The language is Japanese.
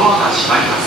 ドアが閉まります